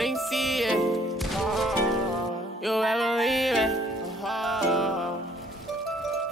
they see it. You ever leave it?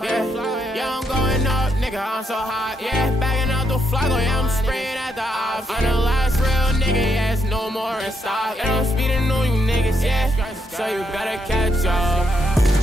Yeah, yeah, I'm going up, nigga, I'm so hot. Yeah, bagging out the flago, yeah, I'm spraying at the ops. I'm the last real nigga, yeah, it's no more in stock. Yeah, I'm speeding on you niggas, yeah, so you better catch up.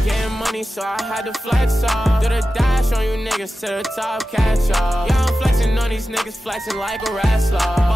Getting money, so I had to flex up. Do the dash on you niggas to the top, catch up. Yeah, I'm flexing on these niggas, flexing like a wrestler.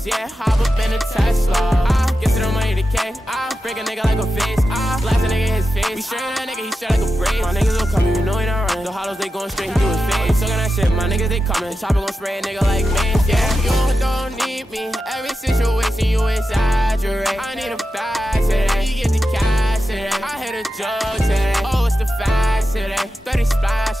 Yeah, hop up in a Tesla. I get to the money, the K. I break a nigga like a face. I blast a nigga in his face. We straight that nigga, he straight like a brace. My niggas don't come, you know he not running. The hollows, they going straight, do his face. Sucking that shit, my niggas, they coming. Chopper gon' spray a nigga like me. Yeah, you don't need me. Every situation you exaggerate. I need a bag today. You get the cash today. I hit a jug today. Oh, it's the fast today. 30 splash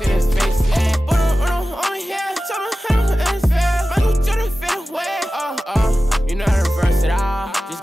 in his face. Yeah.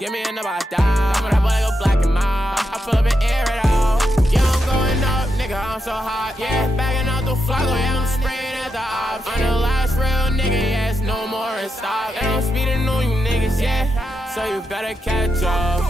Give me another die. I'm gonna like a black and mild. I pull up and air it out. Yeah, I'm going up, nigga. I'm so hot. Yeah, bagging out the flago. Yeah, I'm spraying at the ops. I'm the last real nigga. Yeah, it's no more in stock. And I'm speeding on you niggas. Yeah, so you better catch up.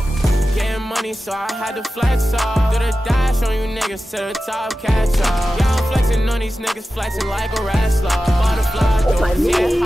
Getting money, so I had to flex up. Do the dash on you niggas to the top, catch up. Yeah, I'm flexing on these niggas, flexing like a wrestler. Butterfly doors, yeah,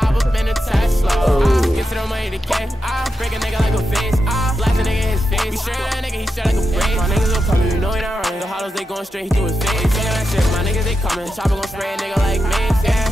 face. We that nigga, he straight like a brace. My niggas don't come, you know he not running. The hollows, they going straight, he through his face. At that shit, my niggas, they coming. Chopper gon' spray a nigga like Mace, yeah.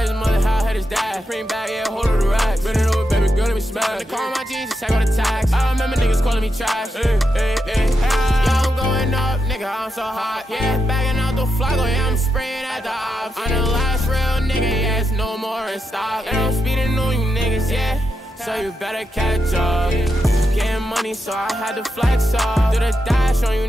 His mother, how his dad. Cream bag, yeah, hold of the rack. Bend it over, baby girl, let me smash. They call my jeans, just take all the tax. I remember niggas calling me trash. Eh, eh, eh. Hey, hey, hey. Yeah, I'm going up, nigga, I'm so hot. Yeah, bagging out the flago, oh, yeah, I'm spraying at the ops. I'm the last real nigga, yeah, it's no more in stock. And I'm speeding on you niggas, yeah. So you better catch up. Getting money, so I had to flex up. Do the dash on you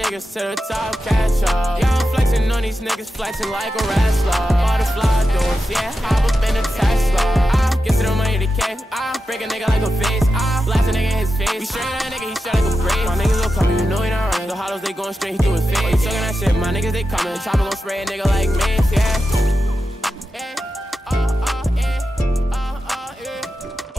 niggas to the top, catch up. Yeah, I'm flexing on these niggas, flexing like a wrestler. Butterfly doors, yeah, hop up in a Tesla. I get to the money, the K. I break a nigga like a face. I blast a nigga in his face. We straight that nigga, he straight like a brace. My niggas don't come, you know he not running. The hollows, they going straight, he through his face. Sucking that shit, my niggas, they coming. The Chopper gon' spray a nigga like me, yeah.